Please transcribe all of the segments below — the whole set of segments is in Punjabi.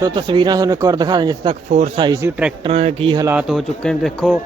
ਸੋ ਤਸਵੀਰਾਂ ਤੁਹਾਨੂੰ ਇੱਕ ਵਾਰ ਦਿਖਾ ਦਿੰਦੇ ਜਿੱਥੇ ਤੱਕ ਫੋਰਸ ਆਈ ਸੀ। ਟਰੈਕਟਰਾਂ ਦੇ ਕੀ ਹਾਲਾਤ ਹੋ ਚੁੱਕੇ ਨੇ। ਦੇਖੋ,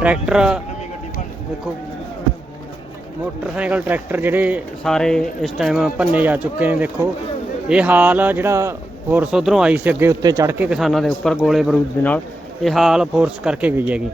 ਟਰੈਕਟਰ, ਦੇਖੋ, ਮੋਟਰਸਾਈਕਲ ਟਰੈਕਟਰ ਜਿਹੜੇ ਸਾਰੇ ਇਸ ਟਾਈਮ ਭੰਨੇ ਜਾ ਚੁੱਕੇ ਨੇ। ਦੇਖੋ, ਇਹ ਹਾਲ ਜਿਹੜਾ ਫੋਰਸ ਉਧਰੋਂ ਆਈ ਸੀ ਅੱਗੇ ਉੱਤੇ ਚੜ ਕੇ ਕਿਸਾਨਾਂ ਦੇ ਉੱਪਰ ਗੋਲੇ ਬਰੂਦ ਦੇ ਨਾਲ, ਇਹ ਹਾਲ ਫੋਰਸ ਕਰਕੇ ਗਈ ਹੈਗੀ।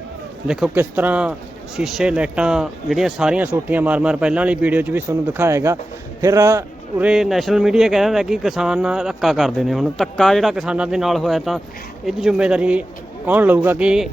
ਦੇਖੋ ਕਿਸ ਤਰ੍ਹਾਂ ਸ਼ੀਸ਼ੇ, ਲਾਈਟਾਂ ਜਿਹੜੀਆਂ ਸਾਰੀਆਂ ਸੋਟੀਆਂ ਮਾਰ-ਮਾਰ ਪਹਿਲਾਂ ਵਾਲੀ ਵੀਡੀਓ 'ਚ ਵੀ ਤੁਹਾਨੂੰ ਦਿਖਾਏਗਾ ਫਿਰ ਉਰੇ ਨੈਸ਼ਨਲ ਮੀਡੀਆ ਕਹਿੰਦਾ ਕਿ ਕਿਸਾਨ ਧੱਕਾ ਕਰਦੇ ਨੇ ਹੁਣ। ਧੱਕਾ ਜਿਹੜਾ ਕਿਸਾਨਾਂ ਦੇ ਨਾਲ ਹੋਇਆ ਤਾਂ ਇਹਦੀ ਜ਼ਿੰਮੇਵਾਰੀ ਕੌਣ ਲਊਗਾ ਕਿ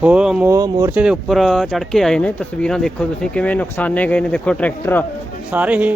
ਫੋ ਮੋ- ਮੋਰਚੇ ਦੇ ਉੱਪਰ ਚੜ ਕੇ ਆਏ ਨੇ? ਤਸਵੀਰਾਂ ਦੇਖੋ ਤੁਸੀਂ ਕਿਵੇਂ ਨੁਕਸਾਨੇ ਗਏ ਨੇ। ਦੇਖੋ ਟਰੈਕਟਰ ਸਾਰੇ ਹੀ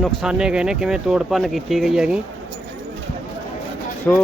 ਨੁਕਸਾਨੇ ਗਏ ਨੇ। ਕਿਵੇਂ ਤੋੜ ਭੰਨ ਕੀਤੀ ਗਈ ਹੈਗੀ। ਸੋ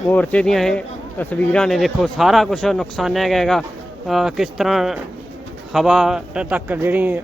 ਮੋਰਚੇ ਦੀਆਂ ਇਹ ਤਸਵੀਰਾਂ ਨੇ। ਦੇਖੋ ਸਾਰਾ ਕੁਝ ਨੁਕਸਾਨਿਆ ਗਿਆ ਹੈਗਾ। ਕਿਸ ਤਰ੍ਹਾਂ ਹਵਾ ਤੱਕ ਜਿਹੜੀ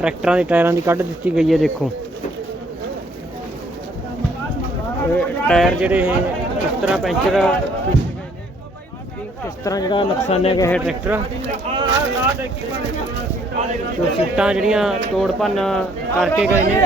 ਟਰੈਕਟਰਾਂ ਦੇ ਟਾਇਰਾਂ ਦੀ ਕੱਢ ਦਿੱਤੀ ਗਈ ਹੈ, ਦੇਖੋ ਇਹ ਟਾਇਰ ਜਿਹੜੇ ਇਹ ਕਿਸ ਤਰ੍ਹਾਂ ਪੈਂਚਰ ਕਿਸ ਤਰ੍ਹਾਂ ਜਿਹੜਾ ਨੁਕਸਾਨਿਆ ਗਿਆ ਹੈ ਟਰੈਕਟਰ ਸੋ ਸੀਟਾਂ ਜਿਹੜੀਆਂ ਤੋੜ ਭੰਨ ਕਰਕੇ ਗਏ ਨੇ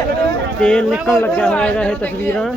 ਤੇਲ ਨਿਕਲ ਲੱਗਿਆ ਹੋਇਆ ਹੈਗਾ ਇਹ ਤਸਵੀਰਾਂ।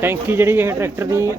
ਟੈਂਕੀ ਜਿਹੜੀ ਇਹ ਟਰੈਕਟਰ ਦੀ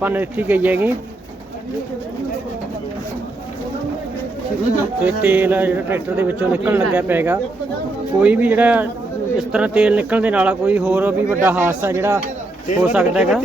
ਭੰਨ ਦਿੱਤੀ ਗਈ ਹੈਗੀ। ਤੇ ਤੇਲ ਆ ਜਿਹੜਾ ਟਰੈਕਟਰ ਦੇ ਵਿੱਚੋਂ ਨਿਕਲਣ ਲੱਗਿਆ ਪਏਗਾ। ਕੋਈ ਵੀ ਜਿਹੜਾ ਇਸ ਤਰ੍ਹਾਂ ਤੇਲ ਨਿਕਲਣ ਦੇ ਨਾਲ ਕੋਈ ਹੋਰ ਵੀ ਵੱਡਾ ਹਾਦਸਾ ਜਿਹੜਾ ਹੋ ਸਕਦਾ ਹੈਗਾ।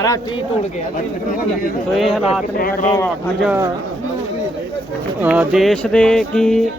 ਹਰਾ ਟੀ ਤੋੜ ਗਿਆ। ਸੋ ਇਹ ਹਾਲਾਤ ਨੇ ਸਾਡੇ ਅੱਜ ਦੇਸ਼ ਦੇ ਕੀ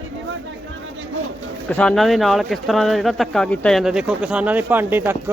ਕਿਸਾਨਾਂ ਦੇ ਨਾਲ ਕਿਸ ਤਰ੍ਹਾਂ ਦਾ ਜਿਹੜਾ ਧੱਕਾ ਕੀਤਾ ਜਾਂਦਾ। ਦੇਖੋ ਕਿਸਾਨਾਂ ਦੇ ਭਾਂਡੇ ਤੱਕ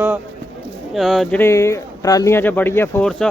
ਜਿਹੜੇ ਟਰਾਲੀਆਂ 'ਚ ਬੜੀ ਹੈ ਫੋਰਸ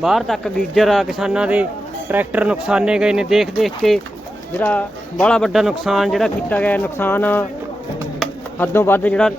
ਬਾਹਰ ਤੱਕ ਗੀਜਰ ਆ। ਕਿਸਾਨਾਂ ਦੇ ਟਰੈਕਟਰ ਨੁਕਸਾਨੇ ਗਏ ਨੇ। ਦੇਖ ਦੇਖ ਕੇ ਜਿਹੜਾ ਬੜਾ ਵੱਡਾ ਨੁਕਸਾਨ ਜਿਹੜਾ ਕੀਤਾ ਗਿਆ, ਨੁਕਸਾਨ ਹੱਦੋਂ ਵੱਧ ਜਿਹੜਾ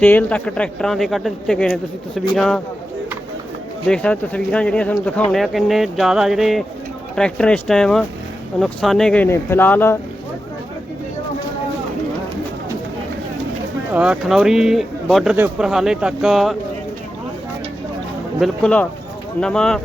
ਤੇਲ ਤੱਕ ਟਰੈਕਟਰਾਂ ਦੇ ਕੱਢ ਦਿੱਤੇ ਗਏ ਨੇ। ਤੁਸੀਂ ਤਸਵੀਰਾਂ ਦੇਖ ਸਕਦੇ ਤਸਵੀਰਾਂ ਜਿਹੜੀਆਂ ਸਾਨੂੰ ਦਿਖਾਉਣੇ ਆ, ਕਿੰਨੇ ਜ਼ਿਆਦਾ ਜਿਹੜੇ ਟਰੈਕਟਰ ਇਸ ਟਾਈਮ ਨੁਕਸਾਨੇ ਗਏ ਨੇ। ਫਿਲਹਾਲ ਖਨੌਰੀ ਬਾਰਡਰ ਦੇ ਉੱਪਰ ਹਾਲੇ ਤੱਕ ਬਿਲਕੁਲ ਨਵਾਂ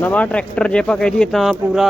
ਨਵਾਂ ਟਰੈਕਟਰ ਜੇ ਆਪਾਂ ਕਹਿ ਦਈਏ ਤਾਂ ਪੂਰਾ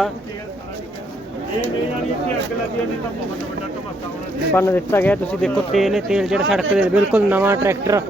ਬੰਨ ਦਿੱਤਾ ਗਿਆ। ਤੁਸੀਂ ਦੇਖੋ ਤੇਲ ਹੀ ਤੇਲ ਜਿਹੜਾ ਸੜਕ ਦੇ ਬਿਲਕੁਲ ਨਵਾਂ ਟਰੈਕਟਰ।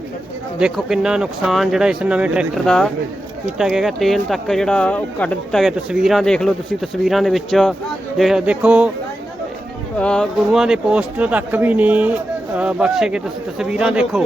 ਦੇਖੋ ਕਿੰਨਾ ਨੁਕਸਾਨ ਜਿਹੜਾ ਇਸ ਨਵੇਂ ਟਰੈਕਟਰ ਦਾ ਕੀਤਾ ਗਿਆ ਤੇਲ ਤੱਕ ਜਿਹੜਾ ਉਹ ਕੱਢ ਦਿੱਤਾ ਗਿਆ। ਤਸਵੀਰਾਂ ਦੇਖ ਲਓ ਤੁਸੀਂ ਤਸਵੀਰਾਂ ਦੇ ਵਿੱਚ ਦੇਖ- ਦੇਖੋ ਗੁਰੂਆਂ ਦੇ ਪੋਸਟ ਤੱਕ ਵੀ ਨਹੀਂ ਅ, ਬਖਸ਼ੇ ਗਏ। ਤੁਸੀਂ ਤਸਵੀਰਾਂ ਦੇਖੋ।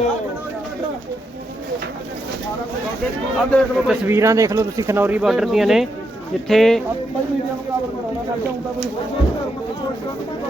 ਤਸਵੀਰਾਂ ਦੇਖ ਲਓ ਤੁਸੀਂ, ਖਨੌਰੀ ਬਾਰਡਰ ਦੀਆਂ ਨੇ, ਜਿੱਥੇ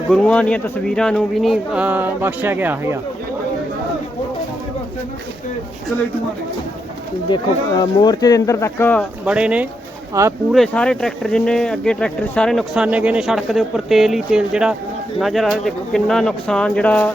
ਗੁਰੂਆਂ ਦੀਆਂ ਤਸਵੀਰਾਂ ਨੂੰ ਵੀ ਨਹੀਂ ਬਖਸ਼ਿਆ ਗਿਆ ਹੈਗਾ। ਦੇਖੋ ਮੋਰਚੇ ਦੇ ਅੰਦਰ ਤੱਕ ਬੜੇ ਨੇ। ਆ ਪੂਰੇ ਸਾਰੇ ਟਰੈਕਟਰ ਜਿੰਨੇ ਅੱਗੇ ਟਰੈਕਟਰ, ਸਾਰੇ ਨੁਕਸਾਨੇ ਗਏ ਨੇ। ਸੜਕ ਦੇ ਉੱਪਰ ਤੇਲ ਹੀ ਤੇਲ ਜਿਹੜਾ, ਨਜ਼ਰ ਆ ਰਿਹਾ ਦੇਖੋ ਕਿੰਨਾ ਨੁਕਸਾਨ ਜਿਹੜਾ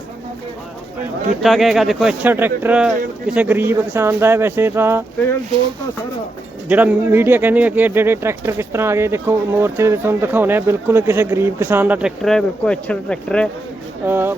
ਕੀਤਾ ਗਿਆ ਹੈਗਾ। ਦੇਖੋ, ਅੱਛਾ ਟਰੈਕਟਰ ਕਿਸੇ ਗਰੀਬ ਕਿਸਾਨ ਦਾ ਹੈ ਵੈਸੇ ਤਾਂ। ਤੇਲ ਡੋਲਤਾ ਸਾਰਾ ਜਿਹੜਾ ਮੀਡੀਆ ਕਹਿੰਦੀ ਹੈ ਕਿ ਐਡੇ ਐਡੇ ਟਰੈਕਟਰ ਕਿਸ ਤਰ੍ਹਾਂ ਆ ਗਏ, ਦੇਖੋ, ਮੋਰਚੇ ਦੇ ਵਿੱਚ ਤੁਹਾਨੂੰ ਦਿਖਾਉਣਾ ਹੈ। ਬਿਲਕੁਲ ਕਿਸੇ ਗਰੀਬ ਕਿਸਾਨ ਦਾ ਟਰੈਕਟਰ ਹੈ। ਬਿਲਕੁਲ ਅੱਛਾ ਟਰੈਕਟਰ ਹੈ।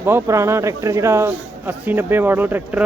ਬਹੁਤ ਪੁਰਾਣਾ ਟਰੈਕਟਰ ਜਿਹੜਾ 80 90 ਮਾਡਲ ਟਰੈਕਟਰ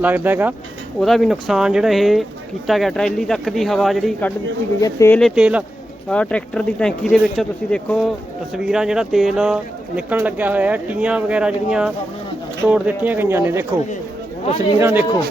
ਲੱਗਦਾ ਹੈਗਾ। ਉਹਦਾ ਵੀ ਨੁਕਸਾਨ ਜਿਹੜਾ ਇਹ ਕੀਤਾ ਗਿਆ। ਟਰੈਲੀ ਤੱਕ ਦੀ ਹਵਾ ਜਿਹੜੀ ਕੱਢ ਦਿੱਤੀ ਗਈ ਹੈ। ਤੇਲ ਹੀ ਤੇਲ ਟਰੈਕਟਰ ਦੀ ਟੈਂਕੀ ਦੇ ਵਿੱਚ ਤੁਸੀਂ ਦੇਖੋ, ਤਸਵੀਰਾਂ ਜਿਹੜਾ ਤੇਲ ਨਿਕਲਣ ਲੱਗਿਆ ਹੋਇਆ ਹੈ। ਟੀਆਂ ਵਗੈਰਾ ਜਿਹੜੀਆਂ ਤੋੜ ਦਿੱਤੀਆਂ ਗਈਆਂ ਨੇ ਦੇਖੋ। ਤਸਵੀਰਾਂ ਦੇਖੋ।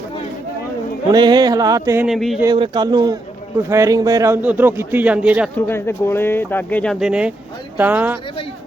ਹੁਣ ਇਹ ਹਾਲਾਤ ਇਹ ਨੇ ਵੀ ਜੇ ਉਰੇ ਕੱਲ ਨੂੰ ਕੋਈ ਫਾਇਰਿੰਗ ਵਗੈਰਾ ਉਧਰੋਂ ਕੀਤੀ ਜਾਂਦੀ ਹੈ ਜਾਂ ਅਥਰੂ ਗੈਸ ਦੇ ਗੋਲੇ ਦਾਗੇ ਜਾਂਦੇ ਨੇ ਤਾਂ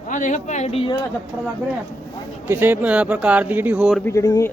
ਆ ਦੇਖ ਭੈਣ ਡੀਜੇ ਦਾ ਛੱਪੜ ਲੱਗ ਰਿਹਾ। ਕਿਸੇ ਪ੍ਰਕਾਰ ਦੀ ਜਿਹੜੀ ਹੋਰ ਵੀ ਜਿਹੜੀ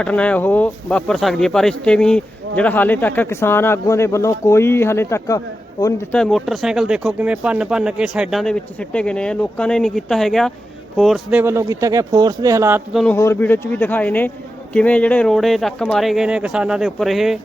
ਘਟਨਾ ਹੈ ਉਹ ਵਾਪਰ ਸਕਦੀ ਹੈ। ਪਰ ਇਸ ਤੇ ਵੀ ਜਿਹੜਾ ਹਾਲੇ ਤੱਕ ਕਿਸਾਨ ਆਗੂਆਂ ਦੇ ਵੱਲੋਂ ਕੋਈ ਹਾਲੇ ਤੱਕ ਉਹ ਨਹੀਂ ਦਿੱਤਾ। ਮੋਟਰਸਾਈਕਲ ਦੇਖੋ ਕਿਵੇਂ ਭੰਨ ਭੰਨ ਕੇ ਸਾਈਡਾਂ ਦੇ ਵਿੱਚ ਸਿੱਟੇ ਗਏ ਨੇ। ਲੋਕਾਂ ਨੇ ਨਹੀਂ ਕੀਤਾ ਹੈਗਾ। ਫੋਰਸ ਦੇ ਵੱਲੋਂ ਕੀਤਾ ਗਿਆ। ਫੋਰਸ ਦੇ ਹਾਲਾਤ ਤੁਹਾਨੂੰ ਹੋਰ ਵੀਡੀਓ 'ਚ ਵੀ ਦਿਖਾਏ ਨੇ। ਕਿਵੇਂ ਜਿਹੜੇ ਰੋੜੇ ਤੱਕ ਮਾਰੇ ਗਏ ਨੇ ਕਿਸਾਨਾਂ ਦੇ ਉੱਪਰ ਇਹ।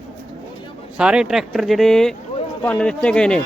ਸਾਰੇ ਟਰੈਕਟਰ ਜਿਹੜੇ ਭੰਨ ਦਿੱਤੇ ਗਏ ਨੇ।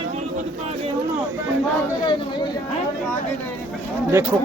ਦੇਖੋ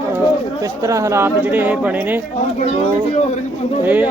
ਕਿਸ ਤਰ੍ਹਾਂ ਹਾਲਾਤ ਜਿਹੜੇ ਇਹ ਬਣੇ ਨੇ। ਇਹ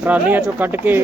ਟਰਾਲੀਆਂ ਚੋਂ ਕੱਢ ਕੇ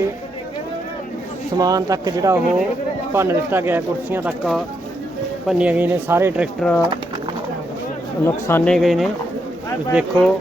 ਸਮਾਨ ਤੱਕ ਜਿਹੜਾ ਉਹ ਭੰਨ ਦਿੱਤਾ ਗਿਆ, ਕੁਰਸੀਆਂ ਤੱਕ। ਭੰਨੀਆਂ ਗਈਆਂ ਨੇ, ਸਾਰੇ ਟਰੈਕਟਰ ਨੁਕਸਾਨੇ ਗਏ ਨੇ। ਦੇਖੋ,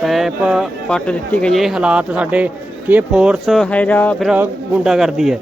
ਪੈਪ ਪੱਟ ਦਿੱਤੀ ਗਈ ਇਹ ਹਾਲਾਤ ਸਾਡੇ ਕੀ ਇਹ ਫੋਰਸ ਹੈ ਜਾਂ ਫਿਰ ਗੁੰਡਾਗਰਦੀ ਹੈ?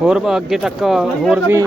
ਹੋਰ ਅੱਗੇ ਤੱਕ ਹੋਰ ਵੀ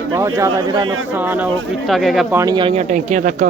ਬਹੁਤ ਜ਼ਿਆਦਾ ਜਿਹੜਾ ਨੁਕਸਾਨ ਆ, ਉਹ ਕੀਤਾ ਗਿਆ ਪਾਣੀ ਵਾਲੀਆਂ ਟੈਂਕੀਆਂ ਤੱਕ।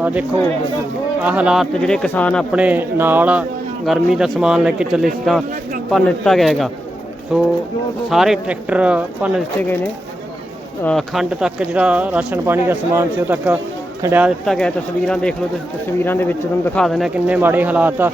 ਆ ਦੇਖੋ ਆ ਹਾਲਾਤ ਜਿਹੜੇ ਕਿਸਾਨ ਆਪਣੇ ਨਾਲ ਗਰਮੀ ਦਾ ਸਮਾਨ ਲੈ ਕੇ ਚੱਲੇ ਸੀ ਤਾਂ ਭੰਨ ਦਿੱਤਾ ਗਿਆ ਹੈਗਾ। ਸੋ ਸਾਰੇ ਟਰੈਕਟਰ ਭੰਨ ਦਿੱਤੇ ਗਏ ਨੇ। ਖੰਡ ਤੱਕ ਜਿਹੜਾ ਰਾਸ਼ਨ ਪਾਣੀ ਦਾ ਸਮਾਨ ਸੀ ਉਹ ਤੱਕ ਖੰਡਿਆ ਦਿੱਤਾ ਗਿਆ। ਤਸਵੀਰਾਂ ਦੇਖ ਲਓ ਤੁਸੀਂ। ਤਸਵੀਰਾਂ ਦੇ ਵਿੱਚ ਤੁਹਾਨੂੰ ਦਿਖਾ ਦਿੰਦੇ ਹਾਂ ਕਿੰਨੇ ਮਾੜੇ ਹਾਲਾਤ ਆ।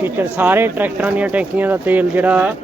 ਕਿ ਸਾਰੇ ਟਰੈਕਟਰਾਂ ਦੀਆਂ ਟੈਂਕੀਆਂ ਦਾ ਤੇਲ ਜਿਹੜਾ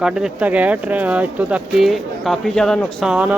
ਕੱਢ ਦਿੱਤਾ ਗਿਆ ਹੈ। ਇੱਥੋਂ ਤੱਕ ਕਿ ਕਾਫੀ ਜ਼ਿਆਦਾ ਨੁਕਸਾਨ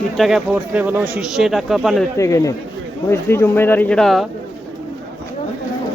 ਕੀਤਾ ਗਿਆ। ਫੋਰਸ ਦੇ ਵੱਲੋਂ ਸ਼ੀਸ਼ੇ ਤੱਕ ਭੰਨ ਦਿੱਤੇ ਗਏ ਨੇ। ਹੁਣ ਇਸ ਦੀ ਜ਼ਿੰਮੇਵਾਰੀ ਜਿਹੜਾ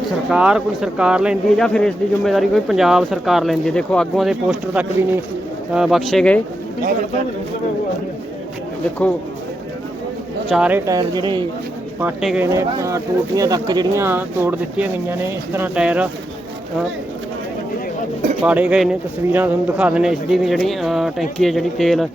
ਸਰਕਾਰ ਕੋਈ ਸਰਕਾਰ ਲੈਂਦੀ ਹੈ ਜਾਂ ਫਿਰ ਇਸ ਦੀ ਜ਼ਿੰਮੇਵਾਰੀ ਕੋਈ ਪੰਜਾਬ ਸਰਕਾਰ ਲੈਂਦੀ ਹੈ? ਦੇਖੋ, ਆਗੂਆਂ ਦੇ ਪੋਸਟਰ ਤੱਕ ਵੀ ਨਹੀਂ ਬਖਸ਼ੇ ਗਏ। ਦੇਖੋ, ਚਾਰੇ ਟਾਇਰ ਜਿਹੜੇ ਪਾਟੇ ਗਏ ਨੇ ਟੂਟੀਆਂ ਤੱਕ ਜਿਹੜੀਆਂ ਤੋੜ ਦਿੱਤੀਆਂ ਗਈਆਂ ਨੇ, ਇਸ ਤਰ੍ਹਾਂ ਟਾਇਰ ਪਾੜੇ ਗਏ ਨੇ। ਤਸਵੀਰਾਂ ਤੁਹਾਨੂੰ ਦਿਖਾ ਦਿੰਦੇ ਇਸ ਦੀ ਵੀ ਜਿਹੜੀ ਟੈਂਕੀ ਹੈ, ਜਿਹੜੀ ਤੇਲ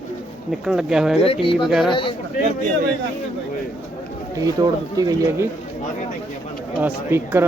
ਨਿਕਲਣ ਲੱਗਿਆ ਹੋਇਆ ਹੈਗਾ, ਟੀ ਵਗੈਰਾ। ਟੀ ਤੋੜ ਦਿੱਤੀ ਗਈ ਹੈਗੀ। ਸਪੀਕਰ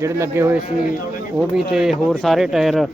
ਜਿਹੜੇ ਲੱਗੇ ਹੋਏ ਸੀ, ਉਹ ਵੀ ਤੇ ਹੋਰ ਸਾਰੇ ਟਾਇਰ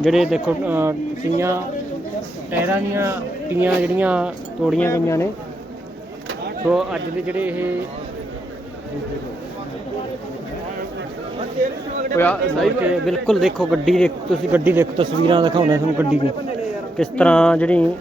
ਜਿਹੜੇ ਦੇਖੋ ਟੀਆਂ ਟਾਇਰਾਂ ਦੀਆਂ ਟੀਆਂ ਜਿਹੜੀਆਂ ਤੋੜੀਆਂ ਗਈਆਂ ਨੇ। ਸੋ ਅੱਜ ਦੇ ਜਿਹੜੇ ਇਹ ਬਿਲਕੁਲ ਦੇਖੋ ਗੱਡੀ ਦੇ, ਤੁਸੀਂ ਗੱਡੀ ਦੇਖੋ, ਤਸਵੀਰਾਂ ਦਿਖਾਉਂਦੇ ਤੁਹਾਨੂੰ ਗੱਡੀ ਦੀ ਕਿਸ ਤਰ੍ਹਾਂ ਜਿਹੜੀ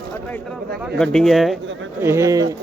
ਗੱਡੀ ਹੈ, ਇਹ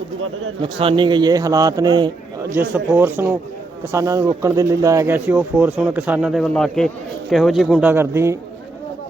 ਨੁਕਸਾਨੀ ਗਈ ਹੈ, ਇਹ ਹਾਲਾਤ ਨੇ, ਜਿਸ ਫੋਰਸ ਨੂੰ ਕਿਸਾਨਾਂ ਨੂੰ ਰੋਕਣ ਦੇ ਲਈ ਲਾਇਆ ਗਿਆ ਸੀ, ਉਹ ਫੋਰਸ ਹੁਣ ਕਿਸਾਨਾਂ ਦੇ ਵੱਲ ਆ ਕੇ ਕਿਹੋ ਜਿਹੀ ਗੁੰਡਾਗਰਦੀ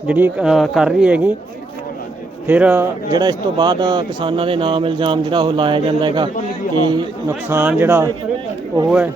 ਜਿਹੜੀ ਕਰ ਰਹੀ ਹੈਗੀ। ਫਿਰ ਜਿਹੜਾ ਇਸ ਤੋਂ ਬਾਅਦ ਕਿਸਾਨਾਂ ਦੇ ਨਾਮ ਇਲਜ਼ਾਮ ਜਿਹੜਾ ਉਹ ਲਾਇਆ ਜਾਂਦਾ ਹੈਗਾ ਕਿ ਨੁਕਸਾਨ ਜਿਹੜਾ ਉਹ ਹੈ,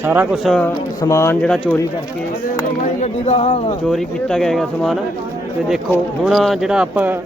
ਸਾਰਾ ਕੁਝ ਸਮਾਨ ਜਿਹੜਾ ਚੋਰੀ ਕਰਕੇ ਚੋਰੀ ਕੀਤਾ ਗਿਆ ਹੈਗਾ ਸਮਾਨ। ਤੇ ਦੇਖੋ, ਹੁਣ ਜਿਹੜਾ ਆਪਾਂ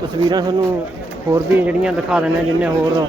ਤਸਵੀਰਾਂ ਤੁਹਾਨੂੰ ਹੋਰ ਵੀ ਜਿਹੜੀਆਂ ਦਿਖਾ ਦਿੰਦੇ ਹਾਂ, ਜਿੰਨੇ ਹੋਰ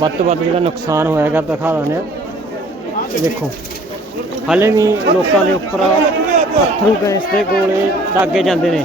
ਵੱਧ ਤੋਂ ਵੱਧ ਜਿਹੜਾ ਨੁਕਸਾਨ ਹੋਇਆ ਹੈਗਾ ਦਿਖਾ ਦਿੰਦੇ ਹਾਂ। ਦੇਖੋ। ਹਾਲੇ ਵੀ ਲੋਕਾਂ ਦੇ ਉੱਪਰ ਅਥਰੂ ਗੈਸ ਦੇ ਗੋਲੇ ਦਾਗੇ ਜਾਂਦੇ ਨੇ।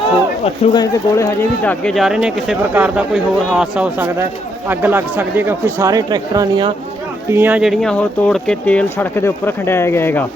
ਸੋ ਅਥਰੂ ਗੈਸ ਦੇ ਗੋਲੇ ਹਜੇ ਵੀ ਦਾਗੇ ਜਾ ਰਹੇ ਨੇ। ਕਿਸੇ ਪ੍ਰਕਾਰ ਦਾ ਕੋਈ ਹੋਰ ਹਾਦਸਾ ਹੋ ਸਕਦਾ ਹੈ। ਅੱਗ ਲੱਗ ਸਕਦੀ ਹੈ ਕਿਉਂਕਿ ਸਾਰੇ ਟਰੈਕਟਰਾਂ ਦੀਆਂ ਟੀਆਂ ਜਿਹੜੀਆਂ ਉਹ ਤੋੜ ਕੇ ਤੇਲ ਸੜਕ ਦੇ ਉੱਪਰ ਖੰਡਾਇਆ ਗਿਆ ਹੈਗਾ।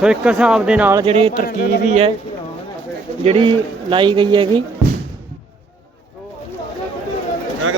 ਸੋ ਇੱਕ ਹਿਸਾਬ ਦੇ ਨਾਲ ਜਿਹੜੀ ਤਰਕੀਬ ਹੀ ਹੈ, ਜਿਹੜੀ ਲਾਈ ਗਈ ਹੈਗੀ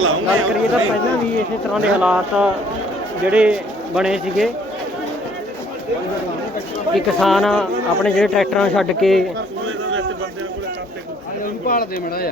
ਗੱਲ ਕਰੀਏ ਤਾਂ ਪਹਿਲਾਂ ਵੀ ਇਸੇ ਤਰ੍ਹਾਂ ਦੇ ਹਾਲਾਤ ਜਿਹੜੇ ਬਣੇ ਸੀਗੇ ਕਿ ਕਿਸਾਨ ਆਪਣੇ ਜਿਹੜੇ ਟਰੈਕਟਰਾਂ ਨੂੰ ਛੱਡ ਕੇ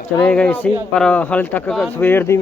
ਚਲੇ ਗਏ ਸੀ, ਪਰ ਹਾਲੇ ਤੱਕ ਸਵੇਰ ਦੀ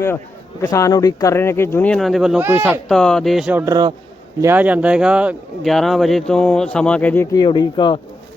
ਕਿਸਾਨ ਉਡੀਕ ਕਰ ਰਹੇ ਨੇ ਕਿ ਯੂਨੀਅਨਾਂ ਦੇ ਵੱਲੋਂ ਕੋਈ ਸਖਤ ਆਦੇਸ਼ ਆਰਡਰ ਲਿਆ ਜਾਂਦਾ ਹੈਗਾ। 11 ਵਜੇ ਤੋਂ ਸਮਾਂ ਕਹਿ ਦਈਏ ਕਿ ਉਡੀਕ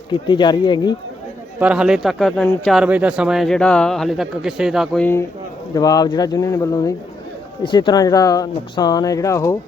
ਕੀਤੀ ਜਾ ਰਹੀ ਹੈਗੀ, ਪਰ ਹਾਲੇ ਤੱਕ 3-4 ਵਜੇ ਦਾ ਸਮਾਂ ਹੈ ਜਿਹੜਾ ਹਾਲੇ ਤੱਕ ਕਿਸੇ ਦਾ ਕੋਈ ਜਵਾਬ ਜਿਹੜਾ ਯੂਨੀਅਨ ਵੱਲੋਂ ਨਹੀਂ ਇਸੇ ਤਰ੍ਹਾਂ ਜਿਹੜਾ ਨੁਕਸਾਨ ਹੈ ਜਿਹੜਾ ਉਹ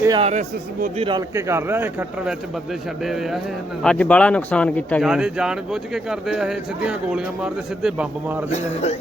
ਇਹ ਆਰਐਸਐਸ ਮੋਦੀ ਰਲ ਕੇ ਕਰ ਰਿਹਾ ਇਹ ਖੱਟਰ ਵਿੱਚ ਬੰਦੇ ਛੱਡੇ ਹੋਏ ਆ ਇਹ। ਅੱਜ ਬੜਾ ਨੁਕਸਾਨ ਕੀਤਾ ਗਿਆ। ਜਿਆਦੇ ਜਾਣ ਬੁੱਝ ਕੇ ਕਰਦੇ ਆ ਇਹ ਸਿੱਧੀਆਂ ਗੋਲੀਆਂ ਮਾਰਦੇ ਸਿੱਧੇ ਬੰਬ ਮਾਰਦੇ ਆ ਇਹ।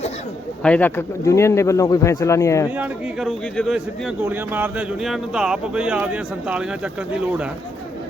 ਹਜੇ ਤੱਕ ਯੂਨੀਅਨ ਦੇ ਵੱਲੋਂ ਕੋਈ ਫੈਸਲਾ ਨਹੀਂ ਆਇਆ। ਯੂਨੀਅਨ ਕੀ ਕਰੂਗੀ ਜਦੋਂ ਇਹ ਸਿੱਧੀਆਂ ਗੋਲੀਆਂ ਮਾਰਦੇ ਆ ਯੂਨੀਅਨ ਨੂੰ ਤਾਂ ਆਪ ਬਈ ਆਪਦੀਆਂ 47 ਚੱਕਣ ਦੀ ਲੋੜ ਆ।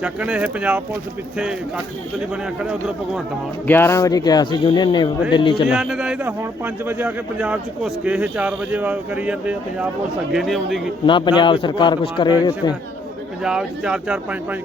ਚੱਕਣ ਇਹ ਪੰਜਾਬ ਪੁਲਿਸ ਪਿੱਛੇ ਕੁੱਤਲੀ ਬਣਿਆ ਖੜਾ ਉਧਰ ਭਗਵੰਤ ਮਾਨ। 11 ਵਜੇ ਕਿਹਾ ਸੀ ਯੂਨੀਅਨ ਨੇ ਦਿੱਲੀ ਚੱਲਣਾ। ਯੂਨੀਅਨ ਦਾ ਇਹਦਾ ਹੁਣ 5 ਵਜੇ ਆ ਕੇ ਪੰਜਾਬ 'ਚ ਘੁਸ ਕੇ ਇਹ 4 ਵਜੇ ਵਾ- ਕਰੀ ਜਾਂਦੇ ਆ ਪੰਜਾਬ ਪੁਲਿਸ ਅੱਗੇ ਨਹੀਂ ਆਉਂਦੀਗੀ ਨਾ ਪੰਜਾਬ ਕੋਈ ਸਰਕਾਰ ਕੁਝ ਭਗਵੰਤ ਕਰੇ ਇਹਦੇ ਦਾ action। ਪੰਜਾਬ 'ਚ 4 4 5 5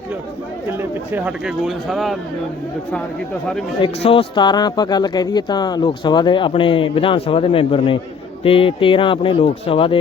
ਕਿੱਲੇ ਪਿੱਛੇ ਹਟ ਕੇ ਗੋਲੀਆਂ ਸਾਰਾ ਨੁਕਸਾਨ ਕੀਤਾ ਸਾਰੇ ਮਸ਼ੀਨਰੀ 117 ਆਪਾਂ ਗੱਲ ਕਹਿ ਦਈਏ ਤਾਂ ਲੋਕ ਸਭਾ ਦੇ ਆਪਣੇ ਵਿਧਾਨ ਸਭਾ ਦੇ ਮੈਂਬਰ ਨੇ। ਤੇ 13 ਆਪਣੇ ਲੋਕ ਸਭਾ ਦੇ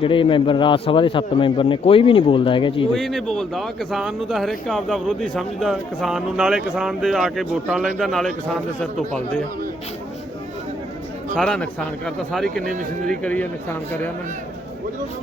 ਜਿਹੜੇ ਮੈਂਬਰ, ਰਾਜ ਸਭਾ ਦੇ 7 ਮੈਂਬਰ ਨੇ, ਕੋਈ ਵੀ ਨਹੀਂ ਬੋਲਦਾ ਹੈਗਾ ਚੀਜ਼। ਕੋਈ ਨਹੀਂ ਬੋਲਦਾ। ਕਿਸਾਨ ਨੂੰ ਤਾਂ ਹਰ ਇੱਕ ਆਪਦਾ ਵਿਰੋਧੀ ਸਮਝਦਾ। ਕਿਸਾਨ ਨੂੰ ਨਾਲੇ ਕਿਸਾਨ ਦੇ ਆ ਕੇ ਵੋਟਾਂ ਲੈਂਦਾ, ਨਾਲੇ ਕਿਸਾਨ ਦੇ ਸਿਰ ਤੋਂ ਪਲਦੇ ਆ। ਸਾਰਾ ਨੁਕਸਾਨ ਕਰਤਾ। ਸਾਰੀ ਕਿੰਨੇ ਮਸ਼ੀਨਰੀ ਕਰੀ ਆ, ਨੁਕਸਾਨ ਕਰਿਆ ਉਹਨਾਂ ਨੇ।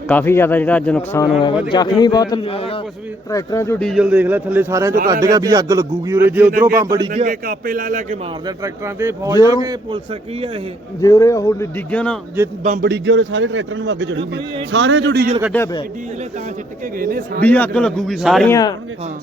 ਕਾਫੀ ਜ਼ਿਆਦਾ ਜਿਹੜਾ ਅੱਜ ਨੁਕਸਾਨ ਹੋਇਆ। ਜ਼ਖਮੀ ਬਹੁਤ ਸਾਰਾ ਟਰੈਕਟਰਾਂ ਚੋਂ ਡੀਜ਼ਲ ਦੇਖ ਲੈ ਥੱਲੇ ਸਾਰਿਆਂ ਚੋਂ ਕੱਢ ਗਿਆ ਵੀ ਅੱਗ ਲੱਗੂਗੀ ਉਰੇ ਜੇ ਉਧਰੋਂ ਬੰਬ ਡਿੱਗਿਆ। ਕਾਪੇ ਲਾ ਲਾ ਕੇ ਮਾਰਦੇ ਟਰੈਕਟਰਾਂ ਤੇ ਫੌਜ ਆ ਕੇ ਪੁਲਿਸ ਕੀ ਆ ਇਹ? ਜੇ ਉਰੇ ਉਹ ਡਿੱਗਿਆ ਨਾ ਜੇ ਬੰਬ ਡਿੱਗਿਆ ਉਰੇ ਸਾਰੇ ਟਰੈਕਟਰਾਂ ਨੂੰ ਅੱਗ ਚੜੂਗੀ ਸਾਰਿਆਂ ਚੋਂ ਡੀਜ਼ਲ ਕੱਢਿਆ ਪਿਆ। ਡੀਜ਼ਲ ਤਾਂ ਸਿੱਟ ਕੇ ਗਏ ਨੇ ਵੀ ਅੱਗ ਲੱਗੂਗੀ ਸਾਰੀਆਂ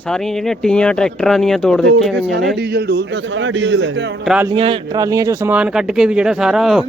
ਸਾਰੀਆਂ ਜਿਹੜੀਆਂ ਟੀਆਂ ਟਰੈਕਟਰਾਂ ਦੀਆਂ ਤੋੜ ਦਿੱਤੀਆਂ ਗਈਆਂ ਸਾਰਾ ਨੇ। ਡੀਜ਼ਲ ਡੋਲਦਾ ਸਾਰਾ ਡੀਜ਼ਲ ਹੈ। ਟਰਾਲੀਆਂ ਟਰਾਲੀਆਂ ਚੋਂ ਸਮਾਨ ਕੱਢ ਕੇ ਵੀ ਜਿਹੜਾ ਸਾਰਾ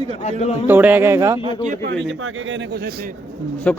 ਤੋੜਿਆ ਗਿਆ ਹੈਗਾ। ਪਾਣੀ ਚ ਪਾ ਕੇ ਗਏ ਨੇ ਕੁਛ ਇੱਥੇ। ਸੋ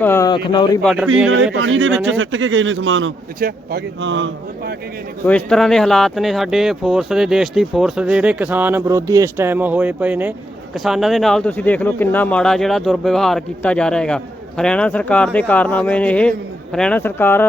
ਖਨੌਰੀ ਬਾਰਡਰ ਦੀਆਂ ਪੀਣ ਵਾਲੇ ਜਿਹੜੀਆਂ ਪਾਣੀ ਦੇ ਵਿੱਚ ਤਸਵੀਰਾਂ ਨੇ। ਸਿੱਟ ਕੇ ਗਏ ਨੇ ਸਮਾਨ। ਅੱਛਾ ਪਾ ਕੇ। ਹਾਂ। ਪਾ ਕੇ ਗਏ ਨੇ। ਸੋ ਇਸ ਤਰ੍ਹਾਂ ਦੇ ਹਾਲਾਤ ਨੇ ਸਾਡੇ ਫੋਰਸ ਦੇ ਦੇਸ਼ ਦੀ ਫੋਰਸ ਦੇ ਜਿਹੜੇ ਕਿਸਾਨ ਵਿਰੋਧੀ ਇਸ ਟਾਈਮ ਹੋਏ ਪਏ ਨੇ। ਕਿਸਾਨਾਂ ਦੇ ਨਾਲ ਤੁਸੀਂ ਦੇਖ ਲਓ ਕਿੰਨਾ ਮਾੜਾ ਜਿਹੜਾ ਦੁਰਵਿਵਹਾਰ ਕੀਤਾ ਜਾ ਰਿਹਾ ਹੈਗਾ। ਹਰਿਆਣਾ ਸਰਕਾਰ ਦੇ ਕਾਰਨਾਮੇ ਨੇ ਇਹ। ਹਰਿਆਣਾ ਸਰਕਾਰ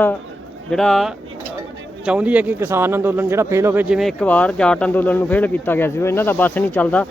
ਜਿਹੜਾ ਚਾਹੁੰਦੀ ਹੈ ਕਿ ਕਿਸਾਨ ਅੰਦੋਲਨ ਜਿਹੜਾ ਫੇਲ ਹੋਵੇ ਜਿਵੇਂ ਇੱਕ ਵਾਰ ਜਾਟ ਅੰਦੋਲਨ ਨੂੰ ਫੇਲ ਕੀਤਾ ਗਿਆ ਸੀ ਉਹ ਇਹਨਾਂ ਦਾ ਬਸ ਨਹੀਂ ਚੱਲਦਾ।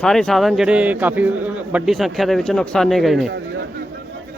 ਸਾਰੇ ਸਾਧਨ ਜਿਹੜੇ ਕਾਫੀ ਵੱਡੀ ਸੰਖਿਆ ਦੇ ਵਿੱਚ ਨੁਕਸਾਨੇ ਗਏ ਨੇ।